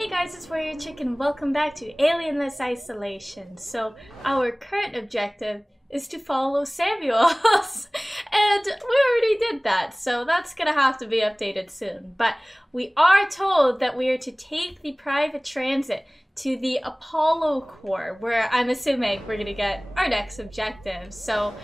Hey guys, it's Warrior Chicken. Welcome back to Alienless Isolation. So, our current objective is to follow Samuels. and we already did that, so that's gonna have to be updated soon. But we are told that we are to take the private transit to the Apollo core, where I'm assuming we're gonna get our next objective. So,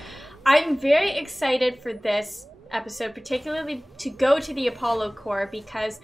I'm very excited for this episode, particularly to go to the Apollo core because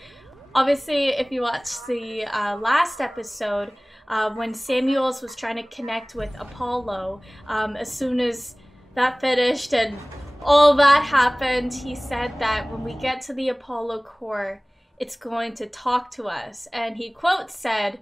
obviously, if you watched the uh, last episode, uh, when Samuels was trying to connect with Apollo, um, as soon as that finished and all that happened, he said that when we get to the Apollo core, it's going to talk to us. And he quote said,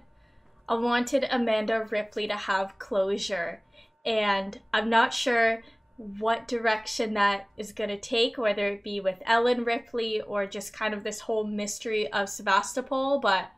I wanted Amanda Ripley to have closure. And I'm not sure what direction that is going to take, whether it be with Ellen Ripley or just kind of this whole mystery of Sevastopol, but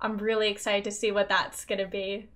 I'm really excited to see what that's going to be.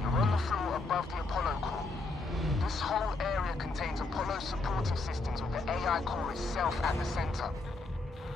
You're on the floor above the Apollo core. This whole area contains Apollo supporting systems with the AI core itself at the center.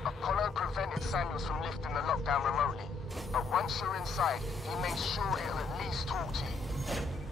Apollo prevented Samuels from lifting the lockdown remotely, but once you're inside, he made sure it'll at least talk to you.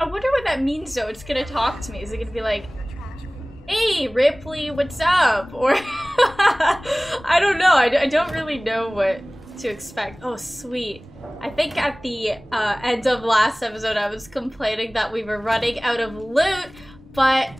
I wonder what that means though. It's gonna talk to me. Is it gonna be like, hey, Ripley, what's up? Or, I don't know. I, I don't really know what to expect. Oh, sweet. I think at the uh, end of last episode, I was complaining that we were running out of loot, but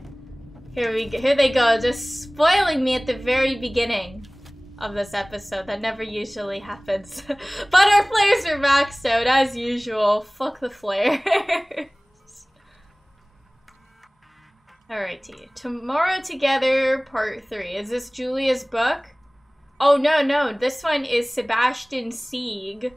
here we. Here they go, just spoiling me at the very beginning of this episode. That never usually happens. but our flares are maxed out as usual. Fuck the flare. Alrighty. Tomorrow Together, part three. Is this Julia's book? Oh, no, no. This one is Sebastian Sieg.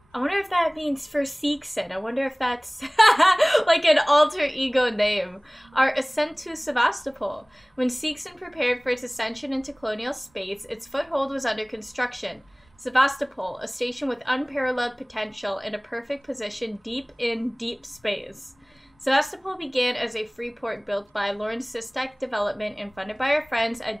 I wonder if that means for Seegson. I wonder if that's like an alter ego name. Our ascent to Sevastopol. When Seegson prepared for its ascension into colonial space, its foothold was under construction. Sevastopol, a station with unparalleled potential in a perfect position deep in deep space. Sevastopol began as a free port built by Lorenz SysTech Development and funded by our friends at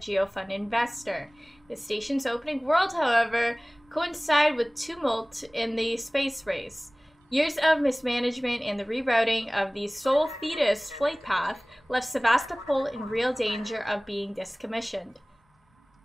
GeoFund Investor. The station's opening world, however, coincided with tumult in the space race. Years of mismanagement and the rerouting of the Sol Thetis flight path left Sevastopol in real danger of being discommissioned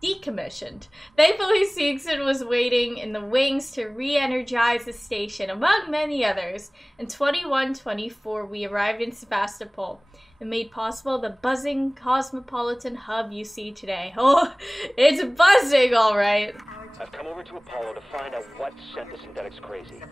decommissioned. Thankfully, Seegson was waiting in the wings to re-energize the station, among many others. In 2124, we arrived in Sevastopol and made possible the buzzing cosmopolitan hub you see today. Oh, it's buzzing, all right. I've come over to Apollo to find out what sent the synthetics crazy.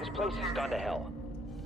This place has gone to hell.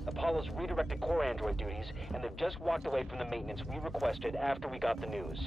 Apollo's redirected core android duties, and they've just walked away from the maintenance we requested after we got the news.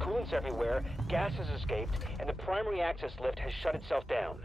Coolant's everywhere, gas has escaped, and the primary access lift has shut itself down.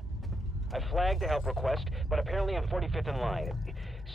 I flagged the help request, but apparently I'm 45th in line.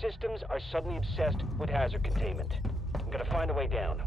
Systems are suddenly obsessed with hazard containment. I'm gonna find a way down.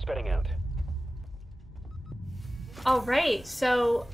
Spitting out. Alright, so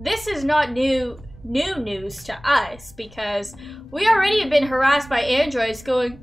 this is not new new news to us because we already have been harassed by androids going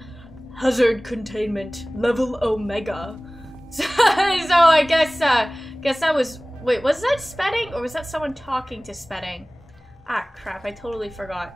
hazard containment level omega. So, so I guess uh guess that was wait, was that Spedding or was that someone talking to Spedding? Ah crap, I totally forgot.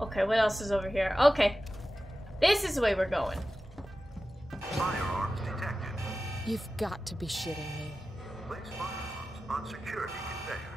Okay, what else is over here? Okay. This is the way we're going. Firearms detected. You've got to be shitting me. Place firearms on security conveyor.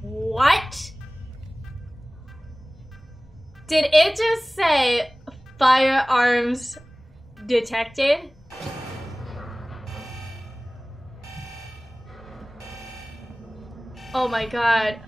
What? Did it just say firearms detected? Oh my god.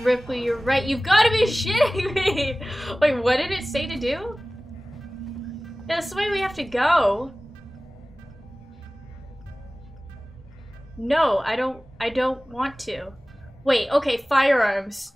Ripley, you're right. You've got to be shitting me. Wait, what did it say to do? That's the way we have to go. No, I don't I don't want to. Wait, okay, firearms.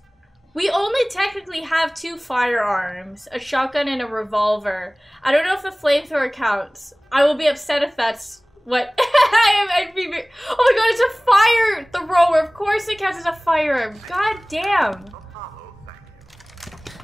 We only technically have two firearms, a shotgun and a revolver. I don't know if the flamethrower counts. I will be upset if that's what I am. I'd be. Oh my god, it's a fire thrower. Of course it counts as a firearm. God damn. Apollo, thank you.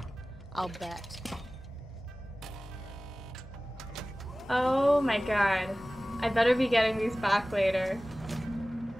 I'll bet. Oh my god. I better be getting these back later.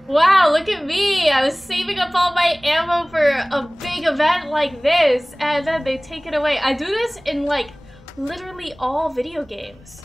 Wow, look at me! I was saving up all my ammo for a big event like this, and then they take it away. I do this in, like, literally all video games.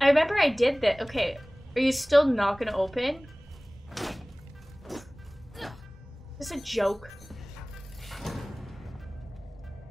I remember I did that. Okay, are you still not gonna open? Is this a joke?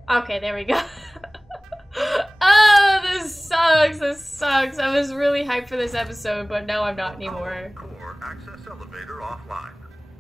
Okay, there we go. this sucks. This sucks. I was really hyped for this episode, but now I'm not anymore. Core access elevator offline.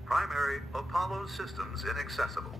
Primary Apollo systems inaccessible.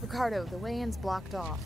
Ricardo, the way-in's blocked off.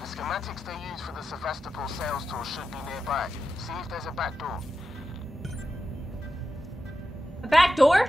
The schematics they use for the Sevastopol sales tour should be nearby. See if there's a back door. A back door?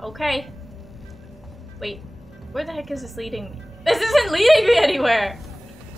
Okay. Wait, where the heck is this leading me? This isn't leading me anywhere!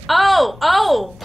Oh, oh!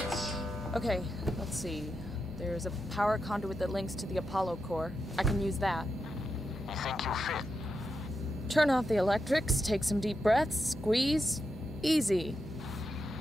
Okay, let's see. There's a power conduit that links to the Apollo core. I can use that. You think you'll fit? Turn off the electrics, take some deep breaths, squeeze. Easy.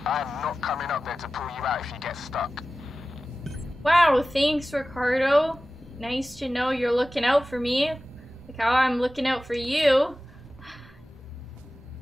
I'm not coming up there to pull you out if you get stuck. Wow, thanks, Ricardo. Nice to know you're looking out for me. Like how I'm looking out for you.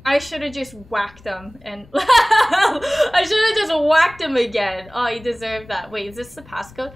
I should have just whacked him and I should have just whacked him again. Oh, you deserve that. Wait, is this the passcode?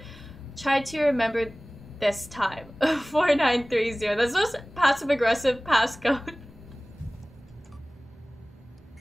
Try to remember this time. 4930. That's most passive aggressive passcode.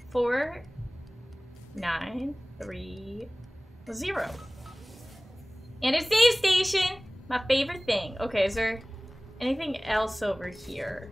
Four nine three zero. And a save station! My favorite thing. Okay, is there anything else over here?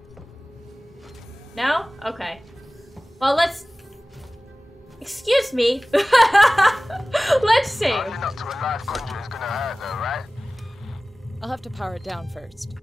No? Okay. Well, let's... Excuse me. let's save. Opening up to a live conduit is gonna hurt though, right? I'll have to power it down first.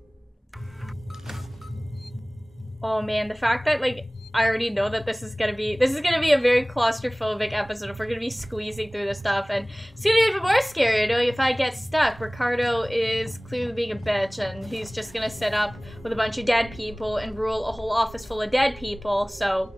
Oh man, the fact that like I already know that this is gonna be this is gonna be a very claustrophobic episode if we're gonna be squeezing through this stuff and it's gonna be even more scary, you know, if I get stuck. Ricardo is clearly being a bitch and he's just gonna sit up with a bunch of dead people and rule a whole office full of dead people, so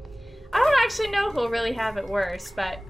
I don't actually know who'll really have it worse, but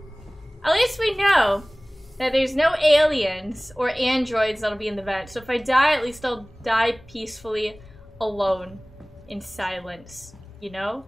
at least we know that there's no aliens or androids that'll be in the vent. So if I die, at least I'll die peacefully alone in silence, you know?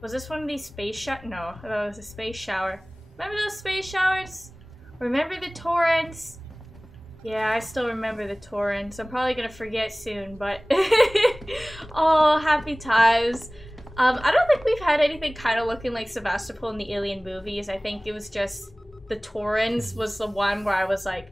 Was this one of these space shower? No, uh, that was a space shower. Remember those space showers? Remember the Torrens? Yeah, I still remember the Torrens. I'm probably gonna forget soon, but oh, happy times. Um, I don't think we've had anything kind of looking like Sevastopol in the Alien movies. I think it was just the Torrens was the one where I was like,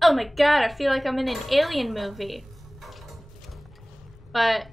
oh my god, I feel like I'm in an Alien movie. But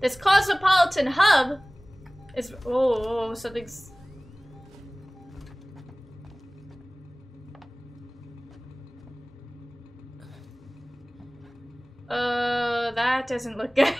this Cosmopolitan Hub is oh, oh something's. Uh, that doesn't look good.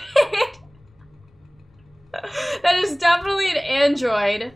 That is definitely an android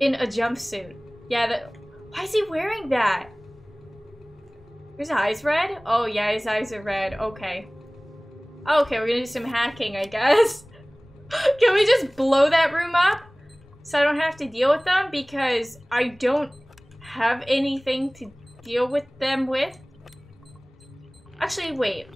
in a jumpsuit. Yeah, that. Why is he wearing that? His eyes red? Oh yeah, his eyes are red. Okay. Oh, okay, we're gonna do some hacking, I guess. Can we just blow that room up? So I don't have to deal with them? Because I don't have anything to deal with them with. Actually, wait.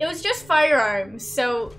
It was just firearms, so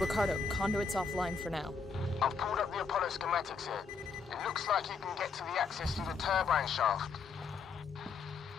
Ricardo, conduit's offline for now. I've pulled up the Apollo schematics here. It looks like you can get to the access through the turbine shaft.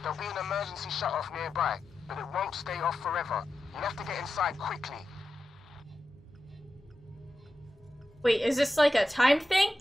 There'll be an emergency shut-off nearby, but it won't stay off forever. You'll have to get inside quickly. Wait, is this like a time thing?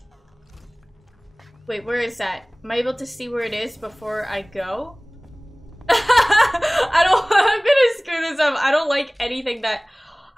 Wait, where is that? Am I able to see where it is before I go? I don't- I'm gonna screw this up. I don't like anything that-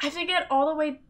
I have to get all the way-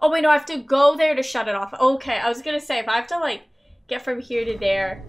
Oh wait, no, I have to go there to shut it off. Okay, I was gonna say, if I have to like, get from here to there.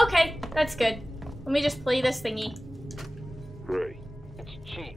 Okay, that's good. Let me just play this thingy. Ray, it's Chief.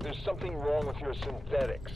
There's something wrong with your synthetics.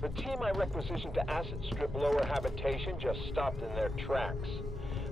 The team I requisitioned to acid strip lower habitation just stopped in their tracks.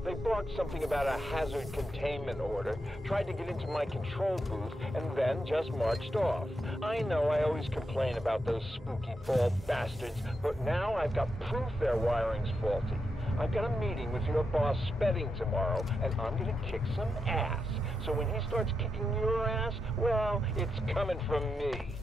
They barked something about a hazard containment order, tried to get into my control booth, and then just marched off. I know I always complain about those spooky bald bastards, but now I've got proof their wiring's faulty. I've got a meeting with your boss Spedding tomorrow, and I'm gonna kick some ass. So when he starts kicking your ass, well, it's coming from me.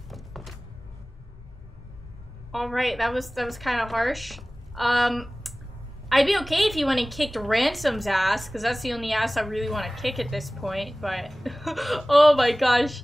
All right, that was that was kind of harsh. Um, I'd be okay if he went and kicked Ransom's ass, because that's the only ass I really want to kick at this point. But oh my gosh,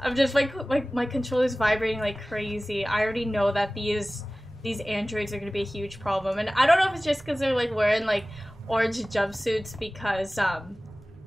I'm just like my my controller's vibrating like crazy. I already know that these these androids are gonna be a huge problem, and I don't know if it's just because they're like wearing like orange jumpsuits because um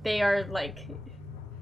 they are like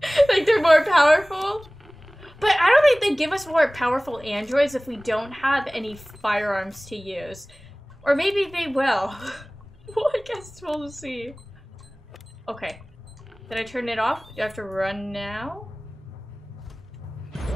like they're more powerful. But I don't think they give us more powerful androids if we don't have any firearms to use. Or maybe they will. well, I guess we'll see. Okay. Did I turn it off? Do I have to run now?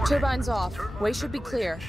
Turbines off. Way should be clear.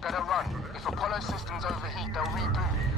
Better run. If Apollo systems overheat, they'll reboot.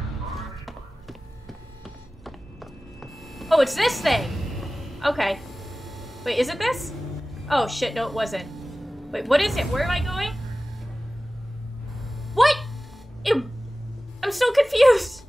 Oh, it's this thing! Okay. Wait, is it this? Oh shit, no it wasn't. Wait, what is it? Where am I going? What? It, I'm so confused!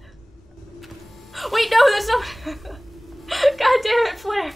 Wait, no, there's no... God damn it, Flare!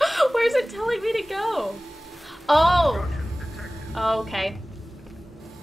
Where's it telling me to go? Oh! Okay.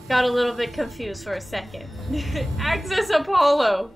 Got a little bit confused for a second. Access Apollo!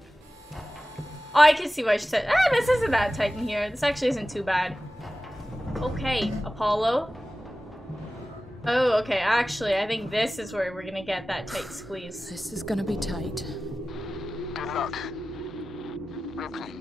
Oh, I can see why she said, ah, this isn't that tight in here. This actually isn't too bad. Okay, Apollo. Oh, okay, actually, I think this is where we're gonna get that tight squeeze. This is gonna be tight. Good luck. Ripley,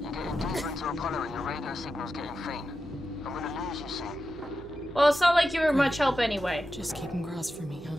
you're getting deeper into Apollo and your radio signal's getting faint. I'm gonna lose you soon. Well, it's not like you were much help anyway. Just keep him crossed for me, huh?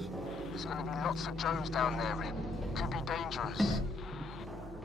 There's gonna be lots of Joes down there, Rip. Could be dangerous.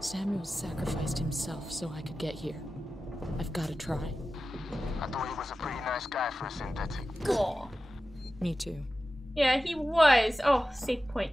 Samuel sacrificed himself so I could get here. I've gotta try. I thought he was a pretty nice guy for a synthetic. Cool. Me too. Yeah, he was. Oh, safe point.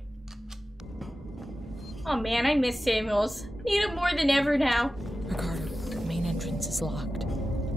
Oh man, I miss Samuels. Need him more than ever now. Ricardo, the main entrance is locked.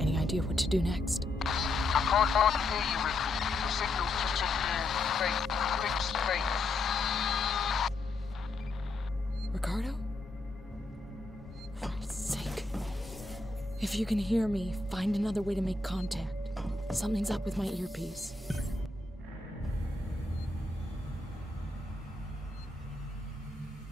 Any idea what to do next? I can't hardly hear you, Ripley. Your signal's just getting faint. Fixed faint. Ricardo? If you can hear me, find another way to make contact. Something's up with my earpiece.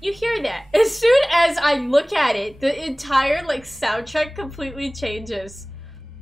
You hear that? As soon as I look at it, the entire like soundtrack completely changes.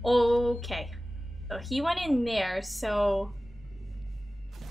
Okay. So he went in there, so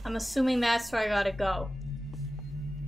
I'm assuming that's where I gotta go.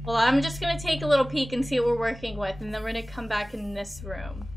Well, I'm just gonna take a little peek and see what we're working with, and then we're gonna come back in this room.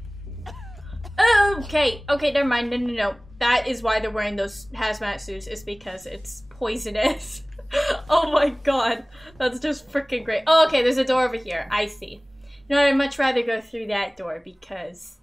Okay, okay, never mind. No, no, no. That is why they're wearing those hazmat suits, is because it's poisonous. oh my god. That's just freaking great. Oh, okay, there's a door over here. I see. You know what? I'd much rather go through that door because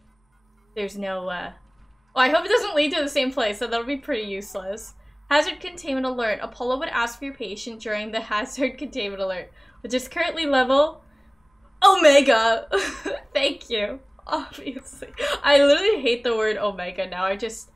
there's no, uh... Well, I hope it doesn't lead to the same place, so that'll be pretty useless. Hazard containment alert. Apollo would ask for your patient during the hazard containment alert, which is currently level Omega. Thank you. Obviously. I literally hate the word Omega now. I just...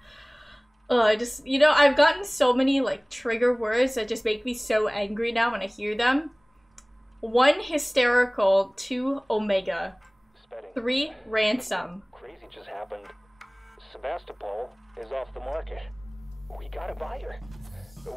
Oh, I just, you know, I've gotten so many like trigger words that just make me so angry now when I hear them. One, hysterical. Two, omega. Three, ransom. Crazy just happened. Sevastopol is off the market. We got a buyer.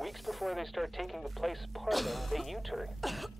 Weeks before they start taking the place apart, they U-turn.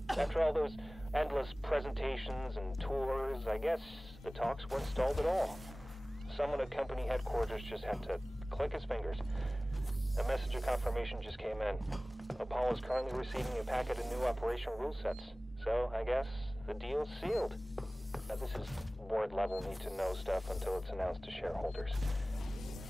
After all those endless presentations and tours, I guess the talks weren't stalled at all. Someone at company headquarters just had to click his fingers. A message of confirmation just came in. Apollo is currently receiving a packet of new operation rule sets. So, I guess the deal's sealed. Now, this is board level need to know stuff until it's announced to shareholders.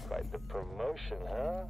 Quite the promotion, huh?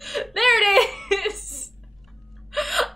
There it is!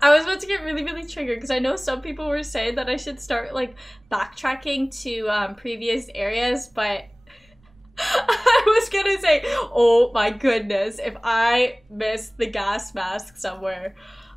I was about to get really, really triggered because I know some people were saying that I should start like backtracking to um, previous areas, but I was gonna say, oh my goodness, if I miss the gas mask somewhere.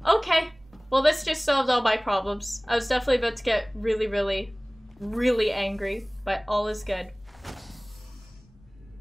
Okay, well, this just solved all my problems. I was definitely about to get really, really, really angry, but all is good.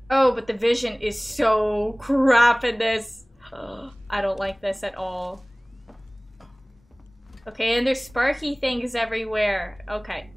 Oh, but the vision is so crap in this. I don't like this at all. Okay, and there's sparky things everywhere. Okay.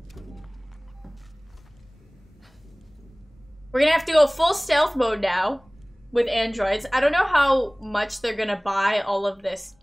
We're gonna have to go full stealth mode now. with androids. I don't know how much they're gonna buy all of this.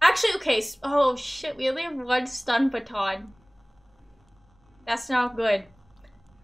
Actually, okay. Oh shit, we only have one stun baton. That's not good.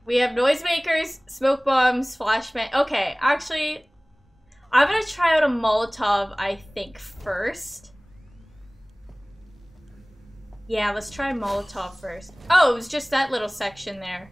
We have noisemakers, smoke bombs, flashbang. Okay, actually, I'm gonna try out a Molotov, I think, first. Yeah, let's try Molotov first. Oh, it was just that little section there.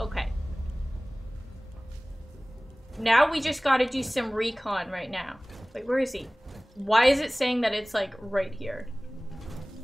Okay. Now we just gotta do some recon right now. Wait, where is he? Why is it saying that it's like right here?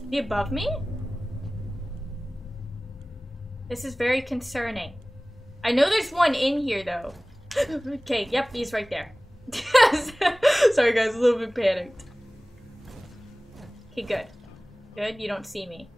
Is he above me? This is very concerning. I know there's one in here though. okay, yep, he's right there. Sorry guys, a little bit panicked. Okay, good. Good, you don't see me.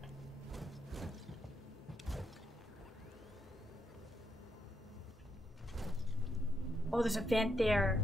Oh, there's a vent there.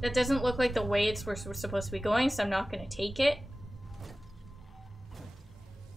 That doesn't look like the way it's we're, we're supposed to be going, so I'm not gonna take it.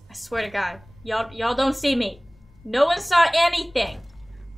I swear to God, y'all y'all don't see me. No one saw anything.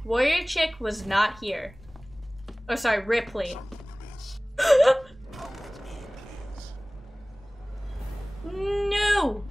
Warrior Chick was not here. Oh, sorry, Ripley. no!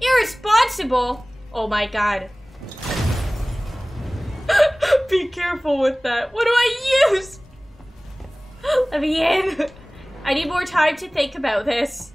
Irresponsible? Oh my god. Be careful with that. What do I use? Let me in. I need more time to think about this.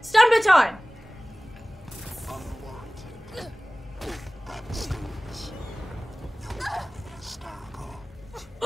Stun baton!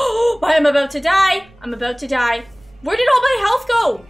Oh, I am about to die. I'm about to die. Where did all my health go?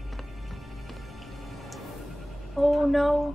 Oh no.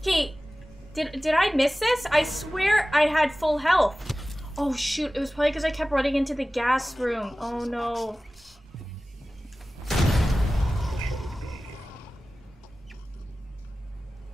Okay, did, did I miss this? I swear I had full health. Oh shoot, it was probably because I kept running into the gas room. Oh no.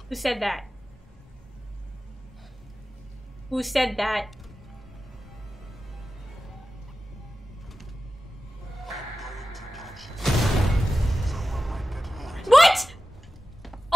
Who said that? Who said that?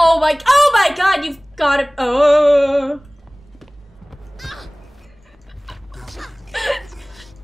Oh my, oh my god, you've got it. Oh.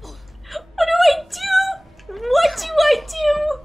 what do I do? What do I do?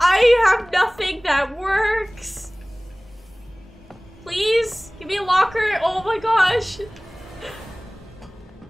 I have nothing that works. Please, give me a locker. Oh my gosh.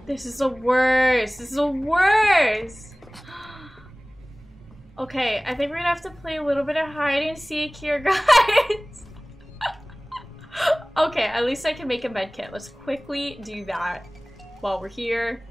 This is the worst. This is the worst. Okay, I think we're gonna have to play a little bit of hide and seek here, guys. Okay, at least I can make a med kit. Let's quickly do that while we're here.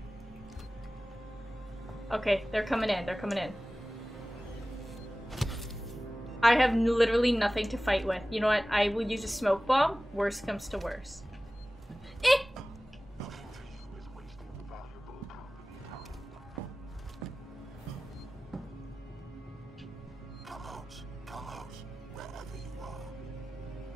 Okay, they're coming in. They're coming in. I have literally nothing to fight with. You know what? I will use a smoke bomb. Worst comes to worst.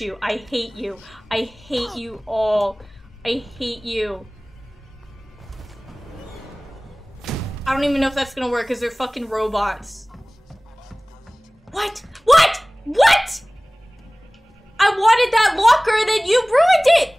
You. I hate you. I hate you all. I hate you. I don't even know if that's gonna work because they're fucking robots. What? What? What? I wanted that locker and then you ruined it!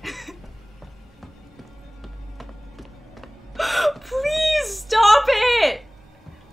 Please stop it!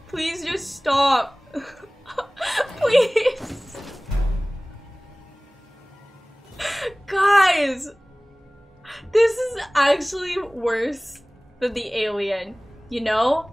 Please just stop. Please. Guys. This is actually worse than the alien, you know?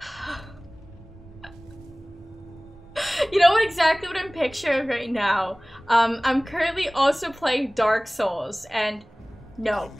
you know what exactly what I'm picturing right now? Um, I'm currently also playing Dark Souls, and no.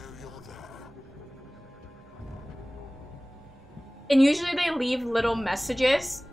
And usually they leave little messages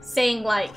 saying like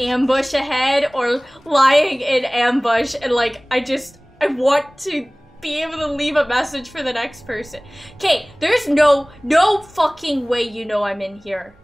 ambush ahead or lying in ambush and like I just I want to be able to leave a message for the next person. Okay, there's no no fucking way you know I'm in here.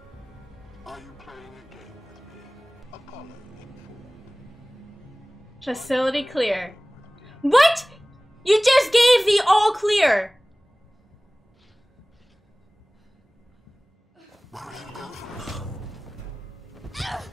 Facility clear. What? You just gave the all clear. Ah!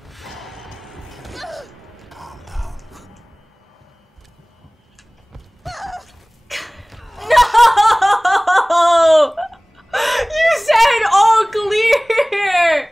You said all clear!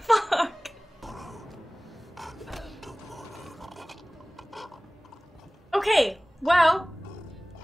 Fuck. Okay, well,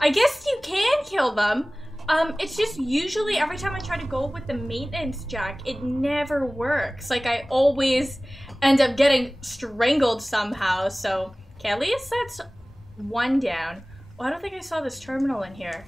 I guess you can kill them. Um, it's just usually every time I try to go with the maintenance jack, it never works. Like, I always end up getting strangled somehow, so... Okay, at least that's one down. Well, I don't think I saw this terminal in here.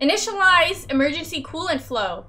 Initialize emergency coolant flow.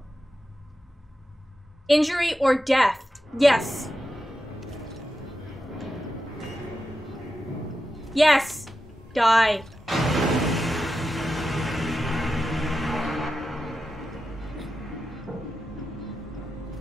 Injury or death. Yes. Yes. Die.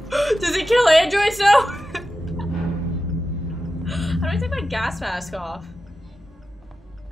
Does it kill androids though? How do I take my gas mask off?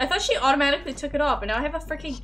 I thought she automatically took it off, but now I have a freaking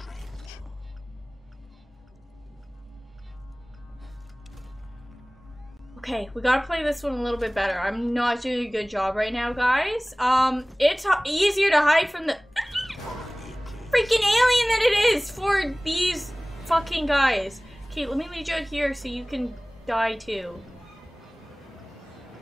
Okay, we gotta play this one a little bit better. I'm not doing a good job right now, guys. Um, it's easier to hide from the freaking alien than it is for these fucking guys. Okay, let me lead you out here so you can die too.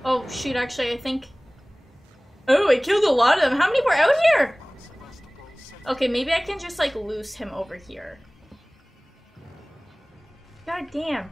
Oh, shoot, actually, I think... Oh, it killed a lot of them. How many were out here? Okay, maybe I can just, like, loose him over here. God damn.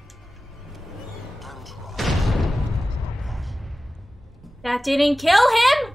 That didn't kill him?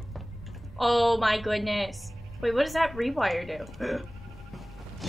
Oh my goodness. Wait, what does that rewire do?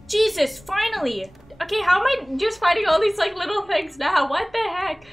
Jesus, finally! Okay, how am I just fighting all these like little things now? What the heck?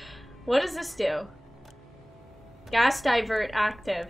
What does this do? Gas divert active.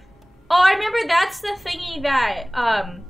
Oh, I remember that's the thingy that um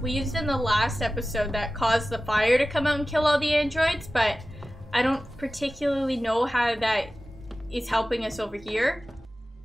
we used in the last episode that caused the fire to come out and kill all the androids, but I don't particularly know how that is helping us over here.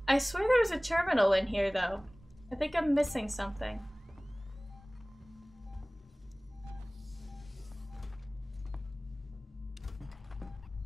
I swear there was a terminal in here, though. I think I'm missing something.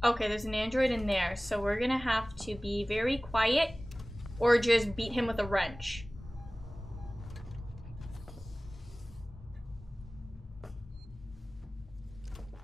Okay, there's an android in there, so we're gonna have to be very quiet or just beat him with a wrench.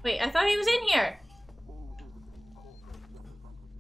Wait, I thought he was in here.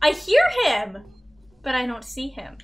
I hear him, but I don't see him.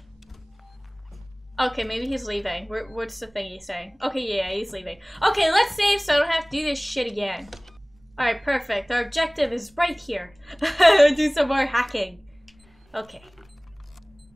Okay, maybe he's leaving. What's the thing he's saying? Okay, yeah, he's leaving. Okay, let's save so I don't have to do this shit again. Alright, perfect. Our objective is right here. do some more hacking. Okay.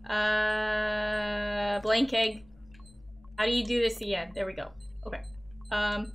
Uh, blank egg. How do you do this again? There we go. Okay. Um.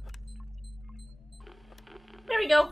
There we go.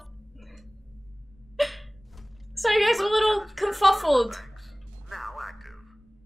Sorry guys, I'm a little confuffled. Now active.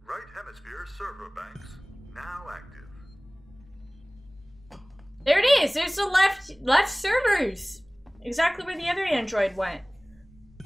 Right hemisphere server banks now active. There it is. There's the left left servers. Exactly where the other android went.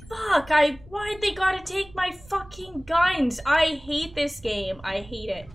Fuck, I why'd they gotta take my fucking guns? I hate this game. I hate it.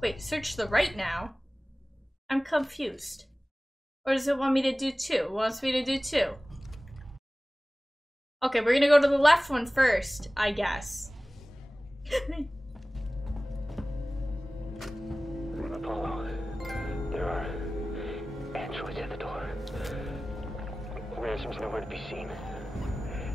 Wait, search the right now. I'm confused. Or does it want me to do two? It wants me to do two. Okay, we're gonna go to the left one first, I guess. Apollo, there are androids at the door. Ransom's nowhere to be seen.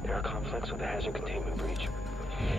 There are conflicts with the hazard containment breach.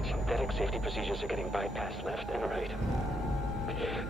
Synthetic safety procedures are getting bypassed left and right.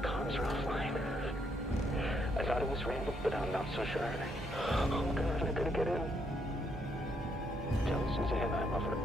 Comms are offline. I thought it was random, but I'm not so sure. Oh god, I gotta get in. Tell Suzanne I love her.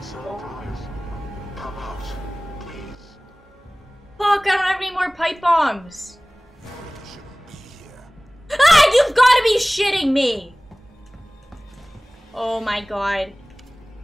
Sometimes. Come out, please. Fuck, I don't have any more pipe bombs. Ah, you've gotta be shitting me! Oh my god.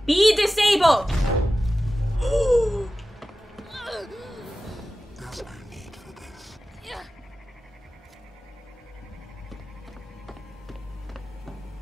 Be disabled!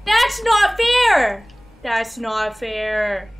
That's not fair! That's not fair.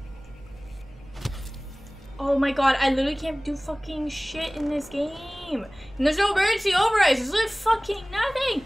Oh my god, I literally can't do fucking shit in this game. And there's no emergency overrides. There's literally fucking nothing.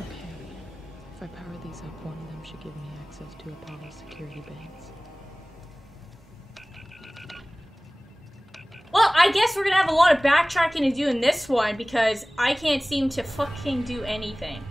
Okay. If I power these up, one of them should give me access to Apollo's security bands. Well, I guess we're gonna have a lot of backtracking to do in this one because I can't seem to fucking do anything.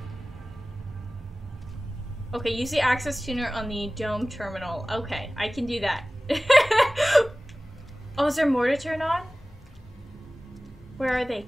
Okay, use the access tuner on the dome terminal. Okay, I can do that. oh, is there more to turn on? Where are they?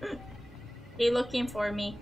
they looking for me.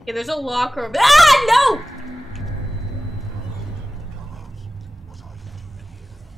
Okay, there's a locker Ah, no!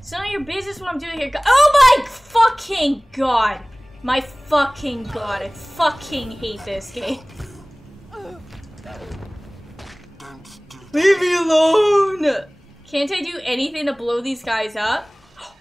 It's none of your business what I'm doing here. Oh my fucking god! My fucking god, I fucking hate this game. Leave me alone! Can't I do anything to blow these guys up?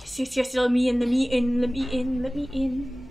Yes, yes, yes, let me in, let me in, let me in, let me in.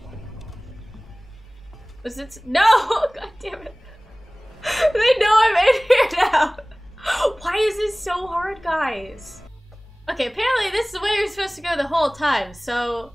Was it? No! God damn it. They know I'm in here now. Why is this so hard, guys? Okay, apparently this is the way you're supposed to go the whole time, so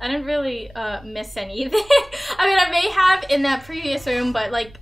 I didn't really uh, miss anything. I mean, I may have in that previous room, but like,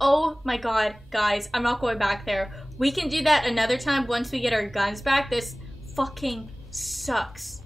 oh my god, guys, I'm not going back there. We can do that another time once we get our guns back. This fucking sucks.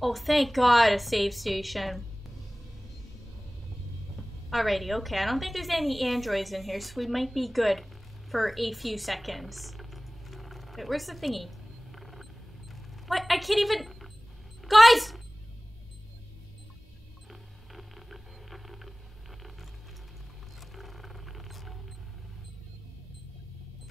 Oh, thank god, a save station. Alrighty, okay, I don't think there's any androids in here, so we might be good for a few seconds. Wait, where's the thingy? What? I can't even... Guys!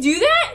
Do that?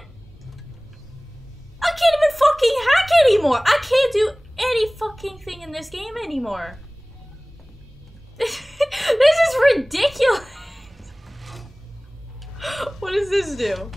I can't even fucking hack anymore. I can't do any fucking thing in this game anymore. this is ridiculous. what does this do?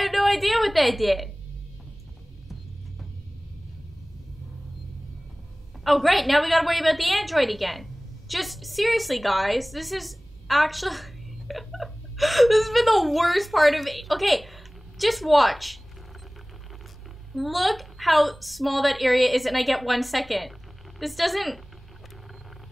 Have no idea what that did. Oh great, now we gotta worry about the android again. Just seriously guys, this is actually this has been the worst part of it. Okay, just watch. Look how small that area is and I get one second. This doesn't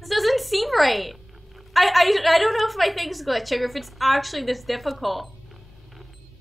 this doesn't seem right. I, I, I don't know if my thing's glitching or if it's actually this difficult.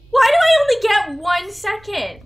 Why do I only get one second?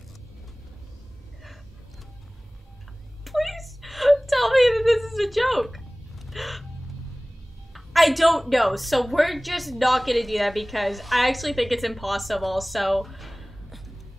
Please tell me that this is a joke. I don't know, so we're just not gonna do that because I actually think it's impossible, so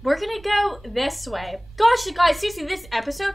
we're gonna go this way. Gosh, guys, seriously, this episode...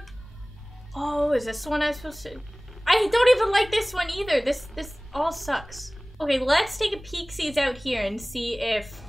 Oh, is this one I'm supposed to... I don't even like this one either. This this all sucks. Okay, let's take a peek sees out here and see if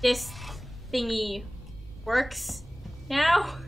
this thingy works now.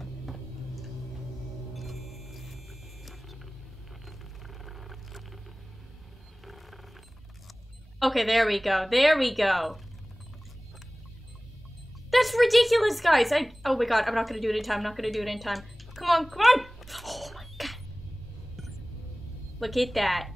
Okay, there we go. There we go. That's ridiculous, guys. I oh my god, I'm not gonna do it in time. I'm not gonna do it in time. Come on, come on. Oh my god. Look at that.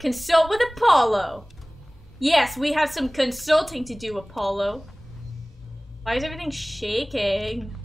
Consult with Apollo. Yes, we have some consulting to do, Apollo. Why is everything shaking?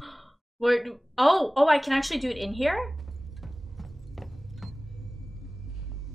Where do, oh, oh, I can actually do it in here?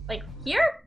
Like here?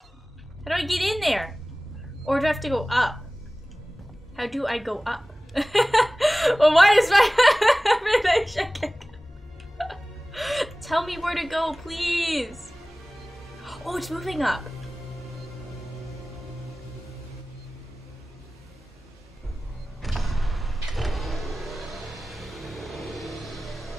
How do I get in there? Or do I have to go up? How do I go up? well, why is my everything shaking? Tell me where to go, please. Oh, it's moving up.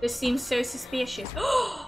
This seems so suspicious.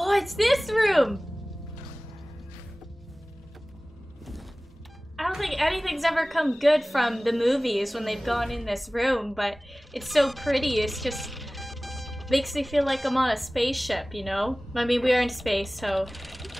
Oh, it's this room! I don't think anything's ever come good from the movies when they've gone in this room, but it's so pretty, it's just makes me feel like I'm on a spaceship, you know? I mean, we are in space, so...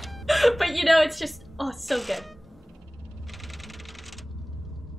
but you know, it's just... Oh, it's so good.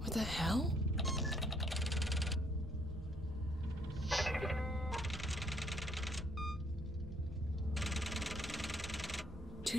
What the hell?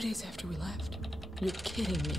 Days after we left. You're kidding me.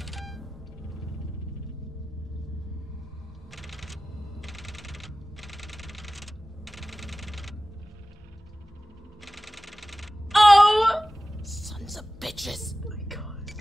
Oh! Sons of bitches! Oh my god.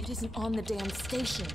It isn't on the damn station.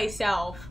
Myself.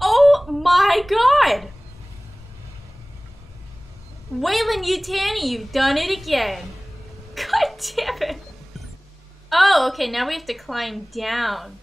Oh my god! Weyland Yutani, you've done it again. God damn it. Oh, okay, now we have to climb down.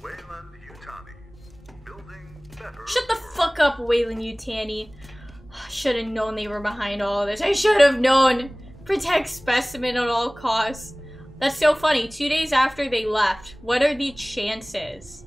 Weyland Yutani. Building better. Shut the fuck up, Weyland Yutani. Should have known they were behind all this. I should have known. Protect specimen at all costs. That's so funny. Two days after they left, what are the chances?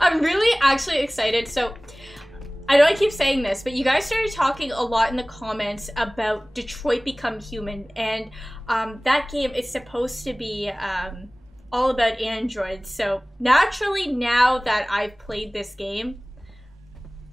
I'm really actually excited. So, I know I keep saying this, but you guys started talking a lot in the comments about Detroit Become Human, and um, that game is supposed to be um, all about androids. So naturally, now that I've played this game,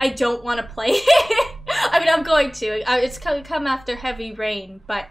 I don't want to play it. I mean, I'm going to. It's come after Heavy Rain, but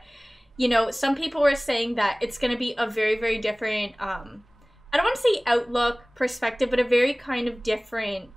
you know, some people were saying that it's going to be a very, very different. Um, I don't want to say outlook perspective, but a very kind of different.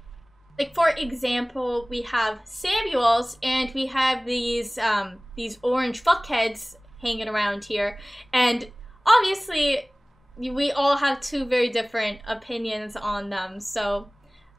Like for example, we have Samuels, and we have these um, these orange fuckheads hanging around here, and obviously we all have two very different opinions on them. So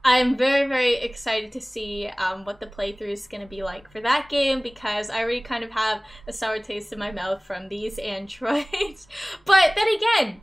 I'm very, very excited to see um, what the playthrough is going to be like for that game because I already kind of have a sour taste in my mouth from these androids. but then again,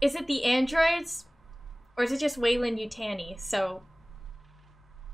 is it the androids or is it just Weyland Yutani? So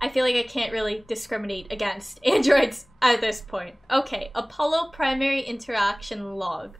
I feel like I can't really discriminate against androids at this point. Okay, Apollo primary interaction log.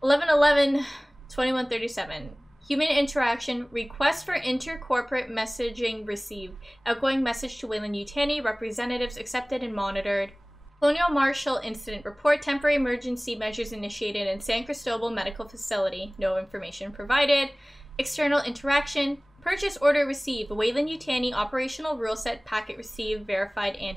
1111 2137. Human interaction. Request for intercorporate messaging received. Outgoing message to Weyland Yutani. Representatives accepted and monitored. Colonial Marshal Incident Report. Temporary emergency measures initiated in San Cristobal Medical Facility. No information provided. External interaction. Purchase order received. Weyland Yutani operational rule set packet received, verified, and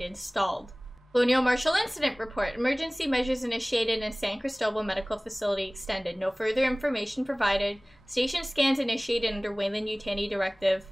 installed. Colonial Marshal Incident Report. Emergency measures initiated in San Cristobal Medical Facility extended. No further information provided. Station scans initiated under Weyland Yutani Directive.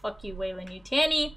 Fuck you, Weyland Yutani.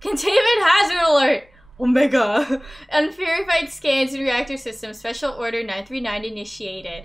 Containment hazard alert! Omega! Unverified scans in reactor system. Special order 939 initiated.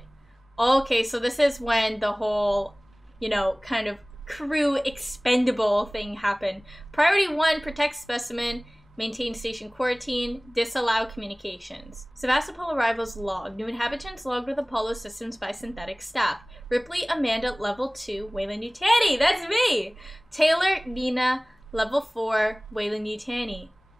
Okay, so this is when the whole, you know, kind of crew expendable thing happened. Priority 1 protect specimen. Maintain station quarantine. Disallow communications. Sevastopol arrivals log. New inhabitants logged with Apollo systems by synthetic staff. Ripley Amanda, level 2, Weyland Yutani. That's me! Taylor Nina, level 4, Weyland Yutani.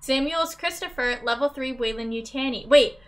Samuels Christopher, level 3, Weyland Yutani. Wait,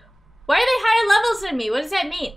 why are they higher levels than me? What does that mean?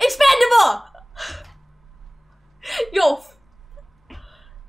Expendable! Yo,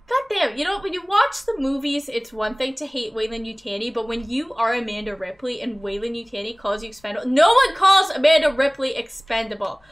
God damn, you know, when you watch the movies, it's one thing to hate Weyland Yutani, but when you are Amanda Ripley and Weyland Yutani calls you expendable, no one calls Amanda Ripley expendable.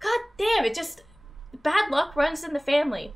God damn, it just, bad luck runs in the family.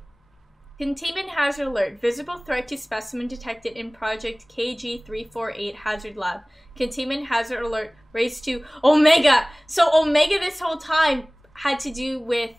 Containment hazard alert. Visible threat to specimen detected in Project KG348 Hazard Lab. Containment hazard alert raised to Omega. So Omega this whole time had to do with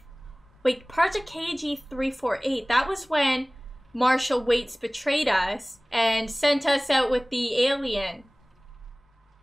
wait, Project KG348. That was when Marshall Waits betrayed us and sent us out with the alien.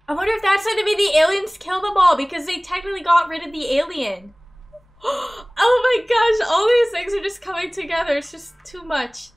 I wonder if that's to be the aliens kill them all because they technically got rid of the alien. oh my gosh, all these things are just coming together. It's just too much.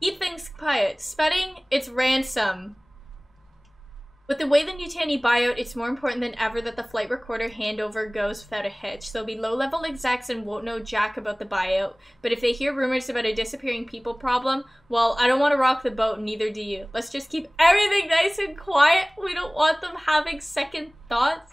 Keep things quiet. Spetting, it's ransom. With the Weyland Yutani buyout, it's more important than ever that the flight recorder handover goes without a hitch. There'll be low-level execs and won't know jack about the buyout, but if they hear rumors about a disappearing people problem, well, I don't want to rock the boat, neither do you. Let's just keep everything nice and quiet. We don't want them having second thoughts.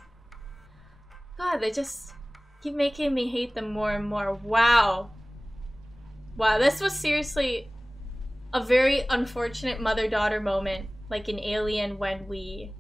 God, they just keep making me hate them more and more. Wow. Wow, this was seriously a very unfortunate mother-daughter moment, like an Alien when we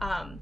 um,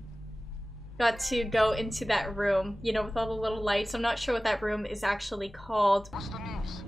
got to go into that room, you know, with all the little lights. I'm not sure what that room is actually called. What's the news?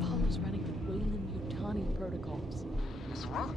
Apollo's running the Weyland Yutani protocols. It's what?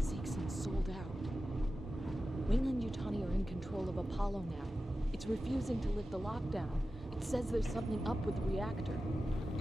Seegson sold out. Weyland Yutani are in control of Apollo now. It's refusing to lift the lockdown. It says there's something up with the reactor.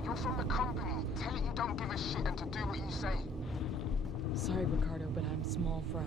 You're from the company. Tell it you don't give a shit and to do what you say. Sorry, Ricardo, but I'm small fry.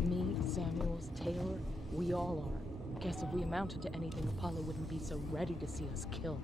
Me, Samuels, Taylor, we all are. Guess if we amounted to anything, Apollo wouldn't be so ready to see us killed.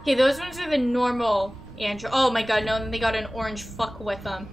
Okay, those ones are the normal Andrew. Oh my god, no, they got an orange fuck with them.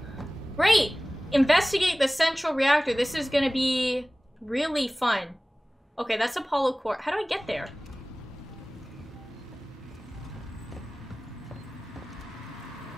Great! Investigate the central reactor. This is gonna be really fun. Okay, that's Apollo core. How do I get there?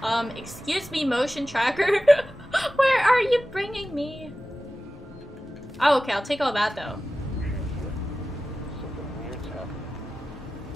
Um, excuse me, motion tracker. Where are you bringing me? Oh, okay, I'll take all that though. Something weird's happening.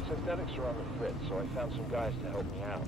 Synthetics are on the fritz, so I found some guys to help me out.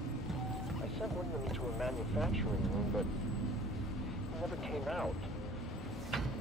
I sent one of them to a manufacturing room, but he never came out.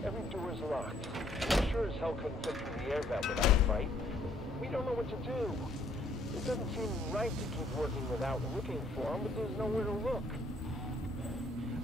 Every door is locked. I sure as hell couldn't fit through the air vent without a fight. We don't know what to do. It doesn't seem right to keep working without looking for them, but there's nowhere to look.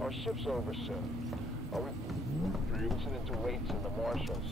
Our ship's over soon. Are we... The incident awaits in the marshals.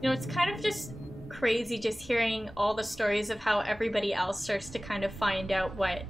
You know, it's kind of just crazy just hearing all the stories of how everybody else starts to kind of find out what.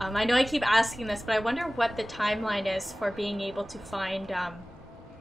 Um, I know I keep asking this, but I wonder what the timeline is for being able to find um,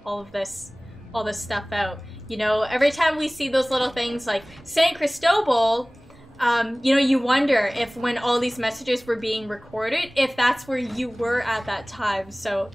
all of this, all this stuff out. You know, every time we see those little things like San Cristobal, um, you know, you wonder if when all these messages were being recorded, if that's where you were at that time. So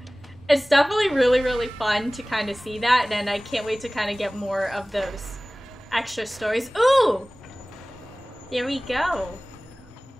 it's definitely really, really fun to kind of see that, and I can't wait to kind of get more of those extra stories. Ooh! There we go.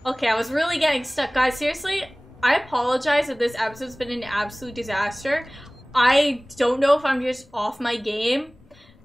Okay, I was really getting stuck. Guys, seriously, I apologize if this episode's been an absolute disaster. I don't know if I'm just off my game,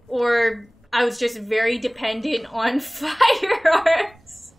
or I was just very dependent on firearms.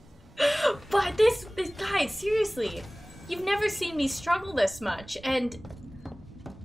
But this, this, guys, seriously, you've never seen me struggle this much, and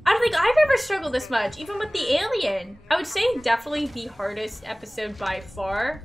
I don't think I've ever struggled this much, even with the alien. I would say definitely the hardest episode by far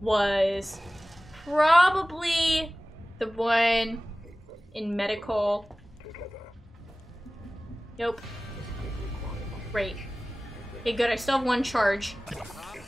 was probably the one in medical. Nope. Great. Okay, good. I still have one charge.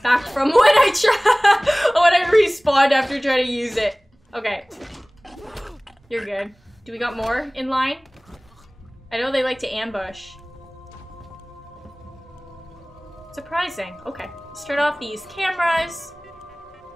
Back from when I try when I respawned after trying to use it. Okay. You're good. Do we got more in line? I know they like to ambush. Surprising. Okay. Let's turn off these cameras.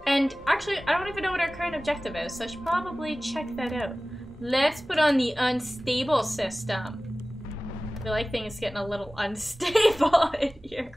And actually, I don't even know what our current objective is, so I should probably check that out. Let's put on the unstable system. Feel like things getting a little unstable here.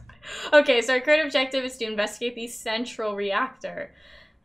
Okay, so our current objective is to investigate the central reactor.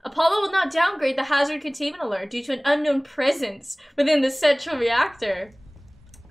Apollo will not downgrade the hazard containment alert due to an unknown presence within the central reactor.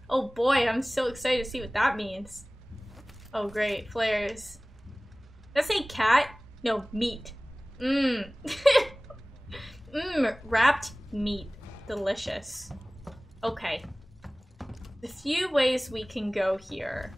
Oh boy, I'm so excited to see what that means. Oh great, flares. I say cat? No, meat. Mmm. Mmm, wrapped meat. Delicious. Okay. The few ways we can go here.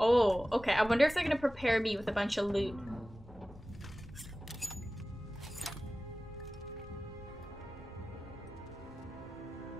Oh, okay. I wonder if they're gonna prepare me with a bunch of loot.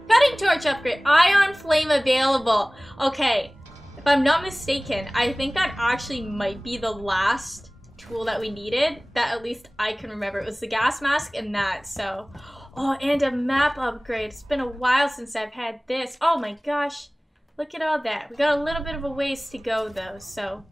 Cutting torch upgrade. Ion flame available. Okay. If I'm not mistaken, I think that actually might be the last tool that we needed. That at least I can remember. It was the gas mask and that, so. Oh, and a map upgrade. It's been a while since I've had this. Oh my gosh. Look at all that. We got a little bit of a ways to go though, so.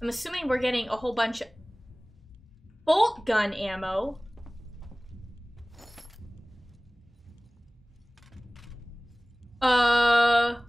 I'm assuming we're getting a whole bunch of bolt gun ammo. Uh...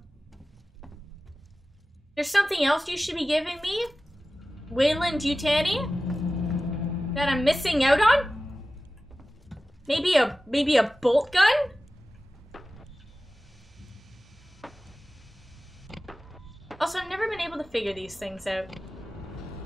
There's something else you should be giving me? Weyland Yutani? That I'm missing out on? Maybe a maybe a bolt gun? Also, I've never been able to figure these things out.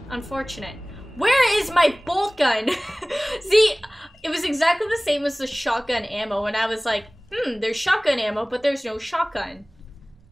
Unfortunate. Where is my bolt gun? See, it was exactly the same as the shotgun ammo and I was like, hmm, there's shotgun ammo, but there's no shotgun.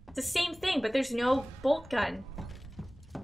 It's the same thing, but there's no bolt gun.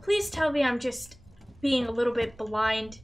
Please tell me I'm just being a little bit blind.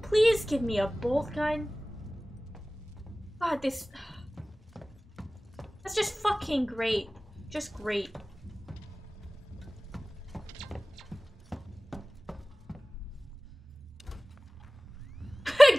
Please give me a bolt gun. God, this... That's just fucking great. Just great.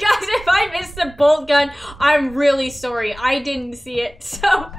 Guys, if I missed the bolt gun, I'm really sorry. I didn't see it, so...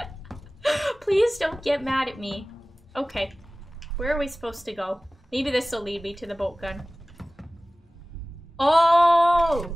Please don't get mad at me. Okay. Where are we supposed to go? Maybe this will lead me to the bolt gun. Oh!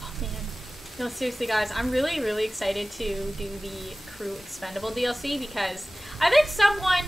Oh man. No, seriously guys, I'm really, really excited to do the Crew Expendable DLC because I think someone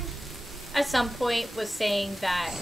at some point was saying that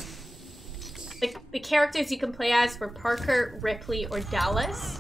the, the characters you can play as were Parker, Ripley, or Dallas.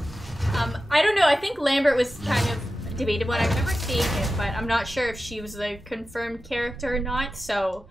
Um, I don't know, I think Lambert was kind of debated one. I remember seeing it, but I'm not sure if she was the confirmed character or not, so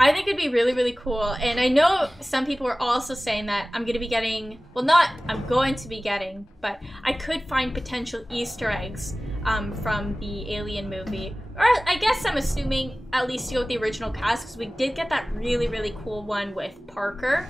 I think it'd be really, really cool. And I know some people are also saying that I'm going to be getting, well, not I'm going to be getting, but I could find potential Easter eggs um, from the Alien movie. Or I guess I'm assuming at least you with the original cast because we did get that really, really cool one with Parker.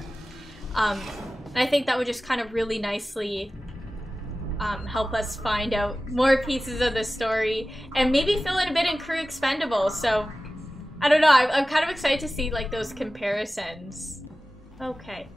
Um, and I think that would just kind of really nicely um, help us find out more pieces of the story and maybe fill in a bit in Crew Expendable. So I don't know. I'm, I'm kind of excited to see like those comparisons. Okay.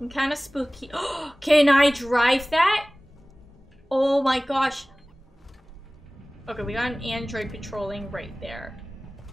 I'm kind of spooky. Can I drive that? Oh my gosh. Okay, we got an android patrolling right there.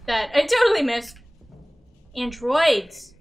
That I totally missed. Androids.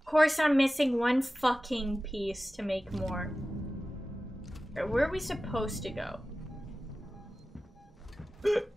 Of course I'm missing one fucking piece to make more. Where are we supposed to go?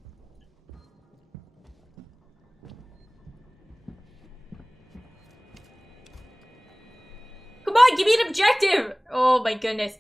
Come on, give me an objective! Oh my goodness.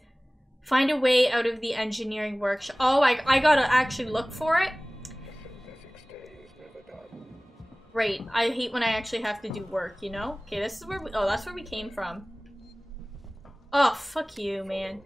Find a way out of the engineering workshop. Oh, I, I gotta actually look for it? Great. I hate when I actually have to do work, you know? Okay, this is where we- oh, that's where we came from. Oh, fuck you, man.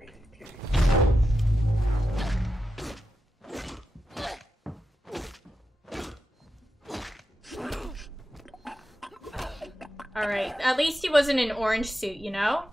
Alright, at least he wasn't in orange suit, you know?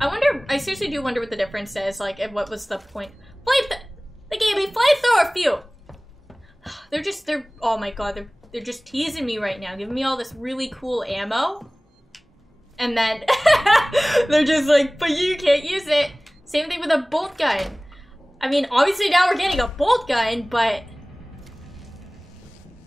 I wonder, I seriously do wonder what the difference is, like, what was the point. Flame, th they gave me flamethrower fuel! They're just, they're, oh my god, they're, they're just teasing me right now, giving me all this really cool ammo. And then, they're just like, but you can't use it. Same thing with a bolt gun. I mean, obviously now we're getting a bolt gun, but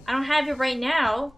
I don't have it right now,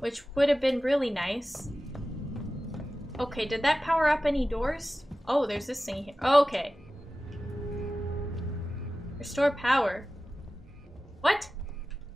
which would have been really nice. Okay, did that power up any doors? Oh, there's this thing here. Oh, okay. Restore power. What?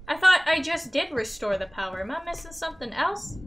I thought I just did restore the power. Am I missing something else?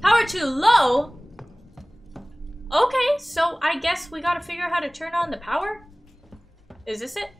Power too low? Okay, so I guess we gotta figure out how to turn on the power? Is this it?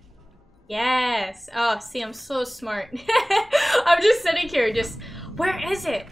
Yes. Oh, see, I'm so smart. I'm just sitting here just, where is it?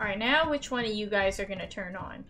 Alright, now which one of you guys are gonna turn on?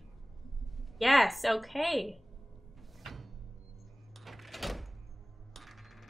Yes, okay.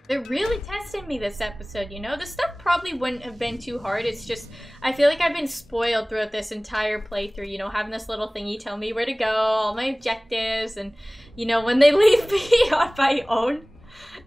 They're really testing me this episode, you know? This stuff probably wouldn't have been too hard. It's just, I feel like I've been spoiled throughout this entire playthrough, you know, having this little thingy tell me where to go, all my objectives, and, you know, when they leave me on my own,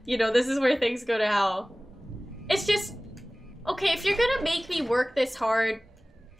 you know, this is where things go to hell. It's just, okay, if you're gonna make me work this hard,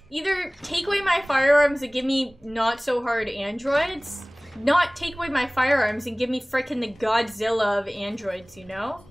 either take away my firearms and give me not so hard androids, not take away my firearms and give me freaking the Godzilla of androids, you know?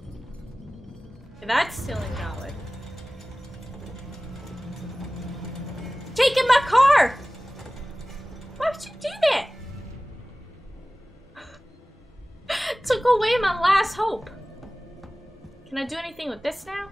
That's still invalid. Taking my car! Why would you do that? Took away my last hope. Can I do anything with this now?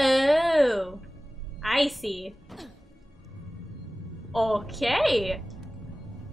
Oh. I see. Okay.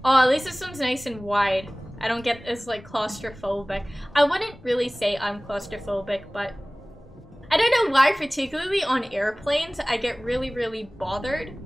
Oh, at least this one's nice and wide. I don't get as like claustrophobic. I wouldn't really say I'm claustrophobic, but I don't know why, particularly on airplanes, I get really, really bothered.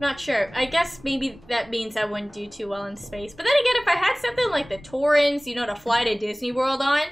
Not sure. I guess maybe that means I wouldn't do too well in space. But then again, if I had something like the Torrens, you know, to fly to Disney World on,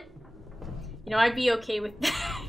you know, I'd be okay with that.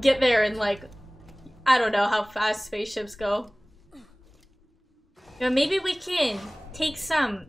Get there and like, I don't know how fast spaceships go. Know, maybe we can take some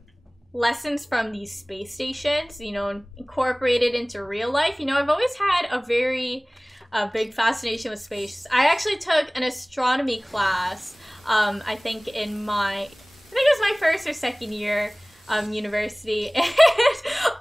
lessons from these space stations, you know, and incorporate it into real life. You know, I've always had a very uh, big fascination with space. I actually took an astronomy class, um, I think in my, I think it was my first or second year um, university. And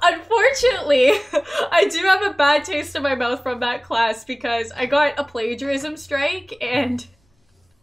unfortunately, I do have a bad taste in my mouth from that class because I got a plagiarism strike and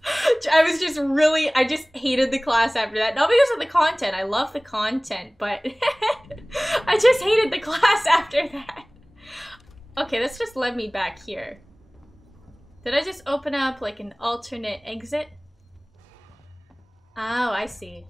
I was just really, I just hated the class after that. Not because of the content, I love the content, but I just hated the class after that. Okay, this just led me back here. Did I just open up like an alternate exit? Oh, I see.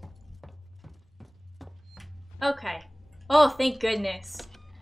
Okay. Oh, thank goodness.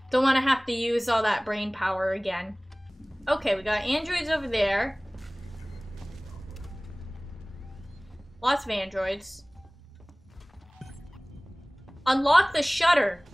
Don't want to have to use all that brain power again. Okay, we got androids over there. Lots of androids. Unlock the shutter.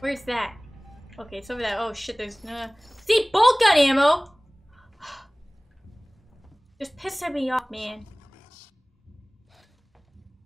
Where's that? Okay, it's over there. Oh shit, there's no... See, bolt gun ammo! Just pissing me off, man.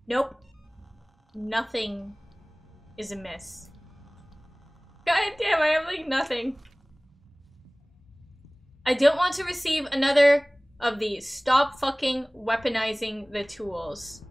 Nope. Nothing is amiss. God damn, I have like nothing. I don't want to receive another of these. Stop fucking weaponizing the tools.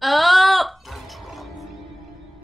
Oh!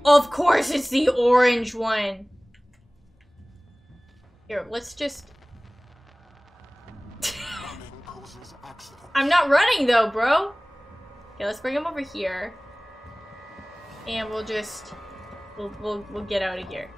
Of course it's the orange one. Here, let's just... I'm not running though, bro. Okay, let's bring him over here. And we'll just... We'll, we'll, we'll get out of here.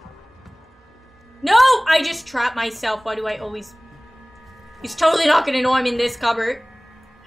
No! I just trapped myself. Why do I always... He's totally not gonna know I'm in this cupboard.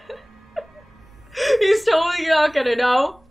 He's totally not gonna know.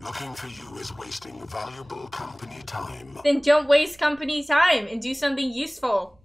Looking for you is wasting valuable company time. Then don't waste company time and do something useful.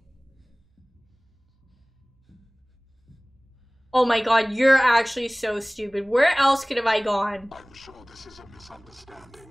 Oh my god, you're actually so stupid. Where else could have I gone? I'm sure this is a misunderstanding.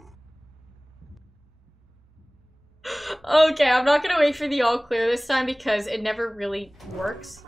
Okay, I'm not gonna wait for the all clear this time because it never really works.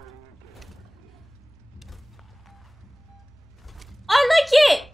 I like it!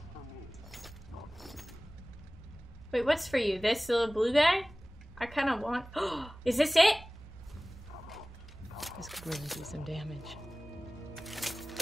Wait, what's for you? This little blue guy? I kind of want... Is this it? This could really do some damage.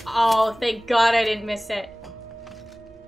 Oh, thank God I didn't miss it.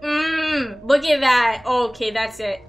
Mmm, look at that. Oh, okay, that's it.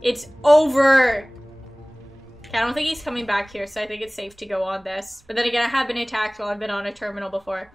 It's over. Okay, I don't think he's coming back here, so I think it's safe to go on this. But then again, I have been attacked while I've been on a terminal before.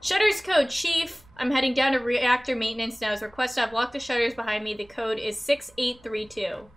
Shutters code, Chief. I'm heading down to reactor maintenance now. As requested, I've locked the shutters behind me. The code is 6832.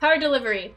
Power delivery.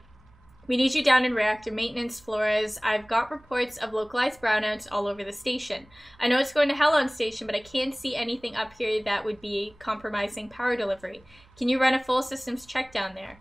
We need you down in reactor maintenance, Flores. I've got reports of localized brownouts all over the station. I know it's going to hell on station, but I can't see anything up here that would be compromising power delivery. Can you run a full systems check down there?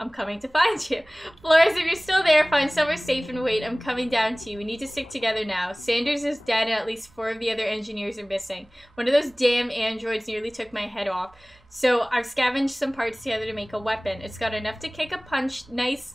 I'm coming to find you. Flores, if you're still there, find somewhere safe and wait. I'm coming down to you. We need to stick together now. Sanders is dead and at least four of the other engineers are missing. One of those damn androids nearly took my head off. So I've scavenged some parts together to make a weapon. It's got enough to kick a punch, nice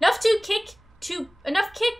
Enough to kick to enough kick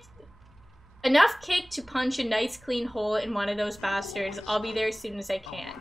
enough kick to punch a nice clean hole in one of those bastards. I'll be there as soon as I can.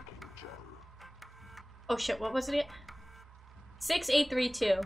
Oh shit, what was it? 6832.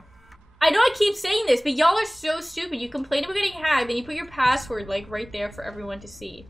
I know I keep saying this, but y'all are so stupid. You complain about getting hacked, and you put your password like right there for everyone to see.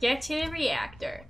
Get to the reactor.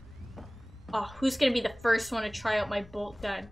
Oh, who's gonna be the first one to try out my bolt gun?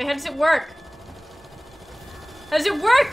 Wait, how does it work? How does it work?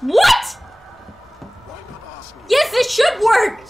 What? Yes, this should work!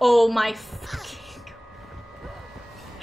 Oh my fucking.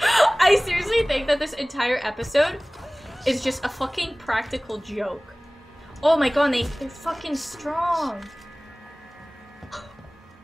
I seriously think that this entire episode is just a fucking practical joke. Oh my god, they, they're fucking strong.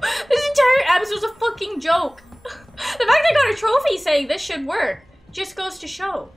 this entire episode episode's a fucking joke. the fact I got a trophy saying this should work just goes to show.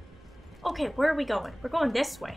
Okay, where are we going? We're going this way.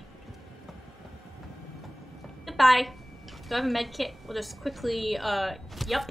Goodbye. Do I have a med kit? We'll just quickly, uh, yep.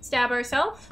Stab ourselves.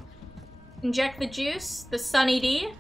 Inject the juice, the Sunny D.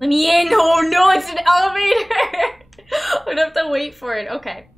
Let me in! Oh no, it's an elevator! I'm have to wait for it. Okay.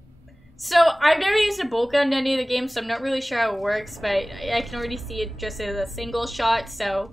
So, I've never used a bolt gun in any of the games, so I'm not really sure how it works, but I can already see it just as a single shot, so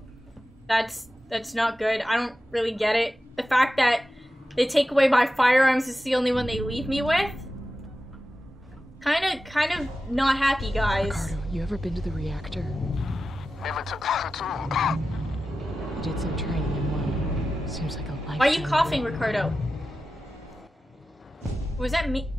that's that's not good. I don't really get it. The fact that they take away my firearms is the only one they leave me with. Kind of, kind of not happy, guys. Ricardo, you ever been to the reactor? Never took that at all. I did some training in one. Seems like a lifetime. Why are you coughing, ago. Ricardo? Was that me?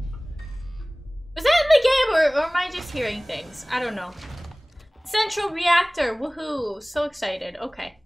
Was that in the game, or, or am I just hearing things? I don't know. Central reactor, woohoo! So excited. Okay.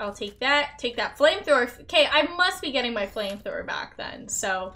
I'll take that. Take that flamethrower. Okay, I must be getting my flamethrower back then, so...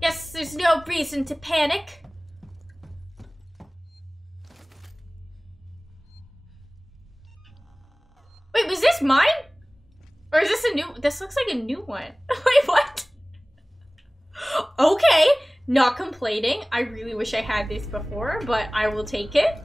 Yes, there's no reason to panic. Wait, was this mine? Or is this a new- this looks like a new one. Wait, what? Okay, not complaining. I really wish I had this before, but I will take it.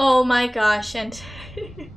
Oh my gosh, and a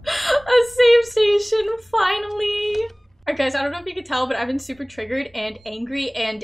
save station, finally! Alright guys, I don't know if you can tell, but I've been super triggered and angry and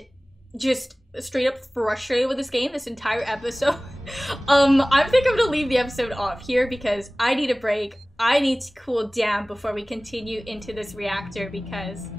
just straight up frustrated with this game this entire episode. um, I think I'm gonna leave the episode off here because I need a break. I need to cool down before we continue into this reactor because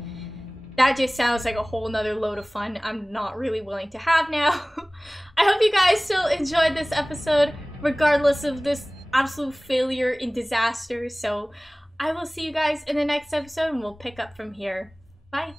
that just sounds like a whole nother load of fun I'm not really willing to have now. I hope you guys still enjoyed this episode regardless of this absolute failure and disaster. So I will see you guys in the next episode and we'll pick up from here. Bye.